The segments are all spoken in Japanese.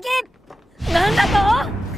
けなんだと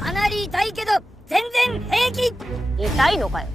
かなり痛いけど全然平気。痛いのかよ。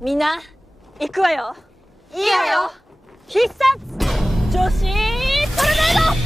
みんな行くわよ。いいわよ。必殺女子トルネード。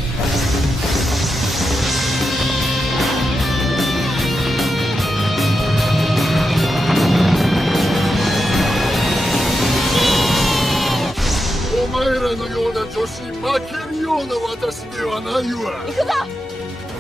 前らのような女子負けるような私ではないわ。行くぞ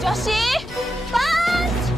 女子パンチ。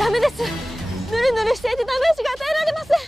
ダメです。ぬるぬるしていてダメージが与えられません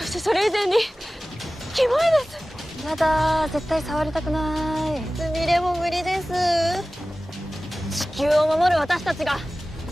そしてそれ以前にキモいです。やだ絶対触りたくない。すみれも無理です。地球を守る私たちが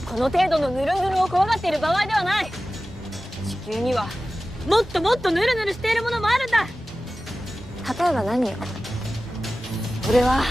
この程度のぬるぬるを怖がっている場合ではない。地球にはもっともっとヌルヌルしているものもあるんだ。例えば何よそれは。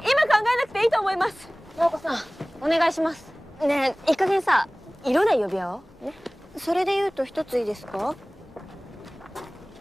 今考えなくていいと思います。直子さんお願いします。ねえいい加減さ色で呼び合おう。ね。それで言うと一ついいですか？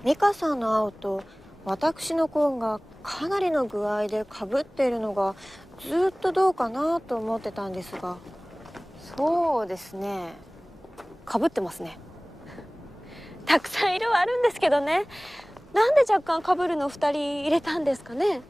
美香さんの青と私の紺がかなりの具合でかぶっているのがずっとどうかなと思ってたんですが。そうですね。かぶってますねたくさん色はあるんですけどね。なんで若干かぶるの二人入れたんですかね？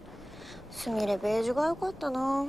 すみれベージュが良かったな。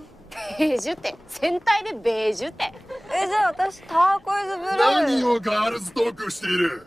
ベージュって戦隊でベージュって。えじゃあ私ターコイズブルー。何をガールズトークしている？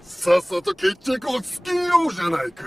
さっさと決着をつけようじゃないか。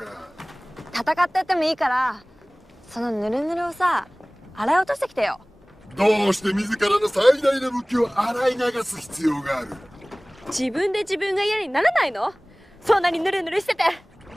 戦ってってもいいからそのヌルヌルをさ洗い落としてきてよ。どうして自らの最大の武器を洗い流す必要がある自分で自分が嫌にならないの？そんなにヌルヌルしてて。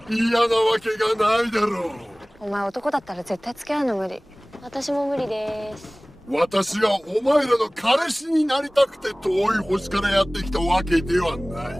嫌なわけがないだろう。お前男だったら絶対付き合うの無理。私も無理です。私はお前らの彼氏になりたくて遠い星からやってきたわけではない。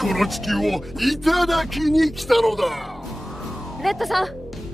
この地球をいただきに来たのだ。レッドさん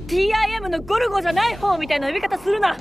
TIM のゴルゴじゃない方みたいな呼び方するな。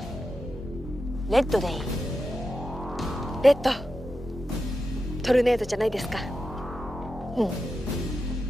レッドでいい。レッドトルネードじゃないですか。うん。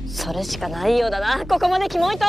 それしかないようだな。ここまでキモいと。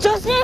女子トルネー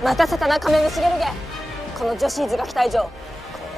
ド！待たせたなカメムシゲルゲ。この女子図が期待上こ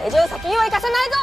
れ以上先には行かせないぞ。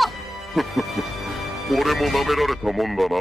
俺も舐められたもんだな。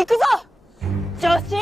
行くぞ！女子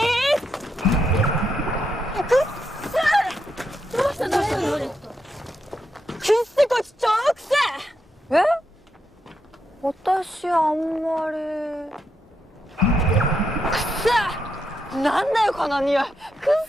匂いくっ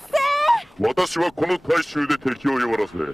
せー。私はこの大衆で敵を弱らせくっそ。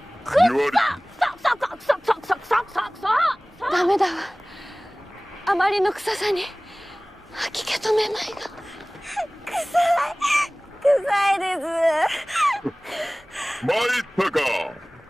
くさくくダメだわ。あまりの臭さに。吐き気止めないが。臭い。臭いです。参ったか。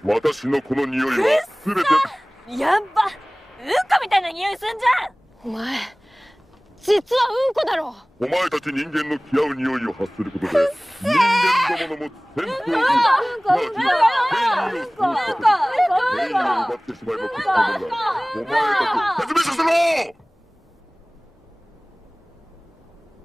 私のこの匂いはすべて。やっばうんこみたいな匂いすんじゃん。お前実はうんこだろお前たち人間の気合う匂いを発することで人間どもの持つ戦闘力すなわち権威を保つこ。と権威を奪ってしまえば屈したものだお前たち説明させろ。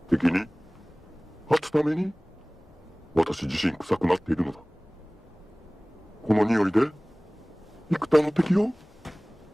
敵に勝つために私自身臭くなっているのだ。この匂いで幾多の敵を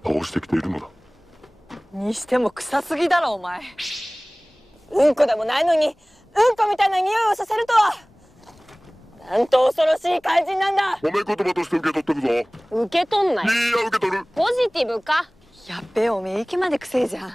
倒してきているのだにしても臭すぎだろお前。うんこでもないのにうんこみたいな匂いをさせるとは。なんと恐ろしい怪人なんだ。褒め言葉として受け取っとくぞ。受け取んない。いや受け取る。ポジティブか。やっべおめえ息までくせえじゃん。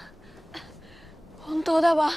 本当だわ。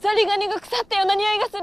ザリガニが腐ったような匂いがする。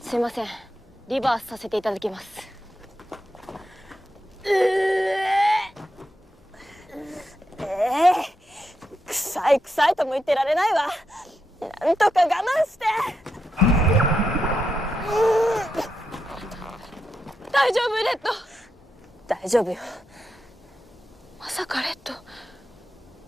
すいません。リバースさせていただきます。うえええ臭い臭いとも言ってられないわ。なんとか我慢して。大丈夫レッド。大丈夫よ。まさかレッド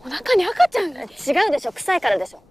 お腹に赤ちゃんが。違うでしょ。臭いからでしょ。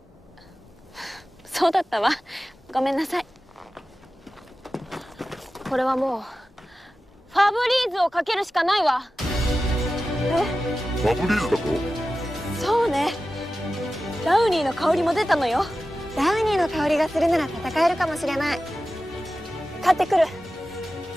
そうだったわ。ごめんなさい。これはもうファブリーズをかけるしかないわ。ファブリーズだと？そうねダウニーの香りも出たのよ。ダウニーの香りがするなら戦えるかもしれない。買ってくる。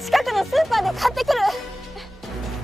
近くのスーパーで買ってくる。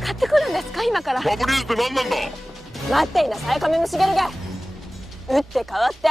買ってくるんですか今から。ファブリーズって何なんだ？待っていなさいカメムシゲルが打って変わって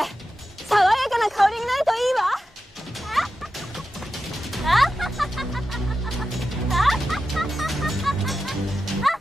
爽やかな香りになるといいわ。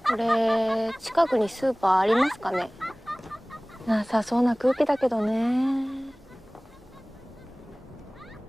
これ近くにスーパーありますかね？なさそうな空気だけどね。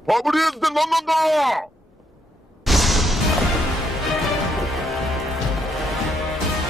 ファブリーズって何なんだ？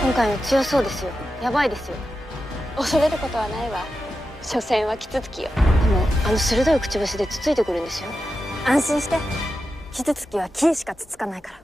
今回の強そうですよ。やばいですよ。恐れることはないわ。所詮はキツツキよ。でもあの鋭いくちばしでつついてくるんですよ。安心して。キツツキは木しかつつかないから。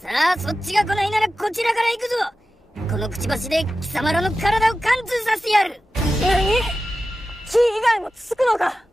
さあそっちが来ないならこちらから行くぞ。このくちばしで貴様らの体を貫通させてやる何木以外もつつくのか。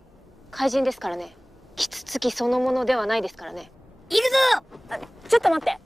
怪人ですからね。キツツキそのものではないですからね。行くぞ！あちょっと待って。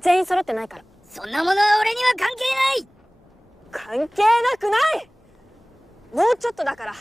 全員揃ってないから。そんなものは俺には関係ない！関係なくない？もうちょっとだから。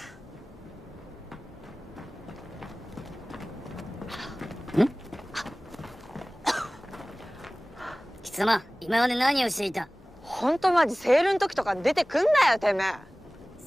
貴様今まで何をしていた？本当マジセールの時とか出てくんなよてめえ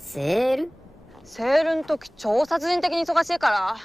セール？セールの時超殺人的に忙しいから。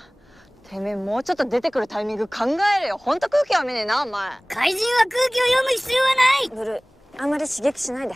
てめえもうちょっと出てくるタイミング考えるよ。本当空気読めねえなお前。怪人は空気を読む必要はない！ブルーあんまり刺激しないで。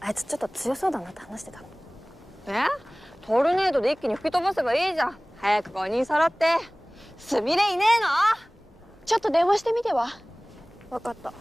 あいつちょっと強そうだなって話してた。え？トルネードで一気に吹き飛ばせばいいじゃん。早く5人揃って。すみれいねえの？ちょっと電話してみては？分かった。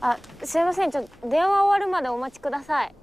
あすいません。ちょ電話終わるまでお待ちください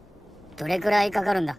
どれくらいかかるんだ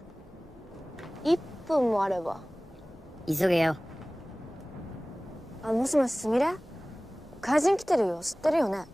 ？1分もあれば。急げよ。あもしもしすみれ？怪人来てるよ。知ってるよね？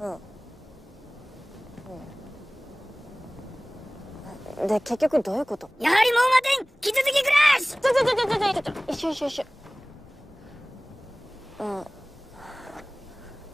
うん。うん。で結局どういうこと？やはりもう待てんキツツキクラッシュ！ちょちょちょちょちょちょちょ一緒一緒一緒。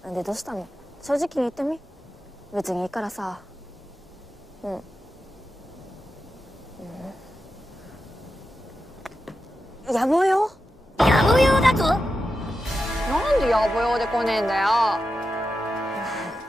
うん。でどうしたの？正直に言ってみ。別にいいからさうん、うん、野暮用野暮用だとなんで野暮用で来ねえんだよ。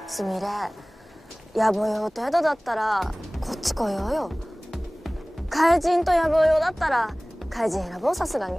すみれ。野暮用程度だったらこっち来ようよ。怪人と野暮用だったら怪人選ぼうさすがに。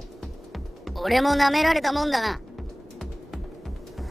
俺も舐められたもんだな。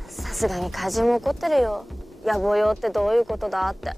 さすがに怪人も怒ってるよ。野暮用ってどういうことだって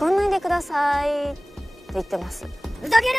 うんないでください。って言ってます。ふざける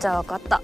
じゃあ分かった。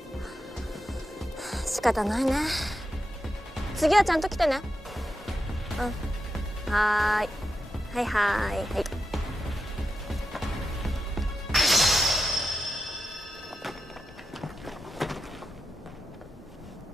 仕方ないね。次はちゃんと来てね。うん。はーい。はいはーい。はい。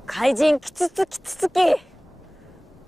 怪人キツツキツツキ。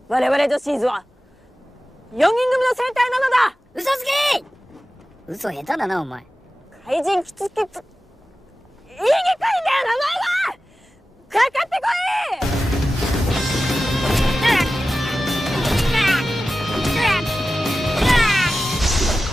我々女子ーズは4人組の戦隊なのだ。な嘘つけ嘘下手だなお前。怪人キツキツ。言いにくいんだよ名前がかかってこい。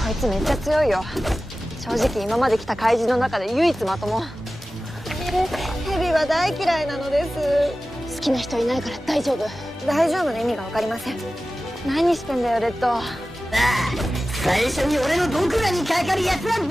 こいつめっちゃ強いよ。正直今まで来た怪人の中で唯一まとも。ヘビは大嫌いなのです。好きな人いないから大丈夫。大丈夫の意味が分かりません何してんだよレッド。最初に俺の毒牙にかかるやつはどい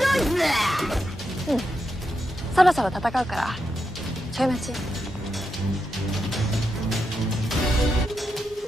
つそろそろ戦うからちょい待ち。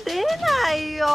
出ないよ。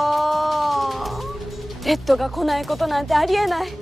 レッドが来ないことなんてありえない。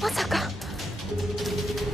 まさか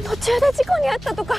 途中で事故に遭ったとか。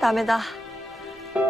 ダメだ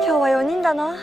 今日は4人だな。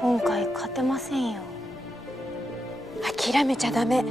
今回勝てませんよ。諦めちゃダメ。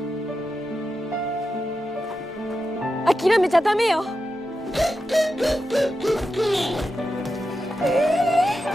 諦めちゃダメよ。えー？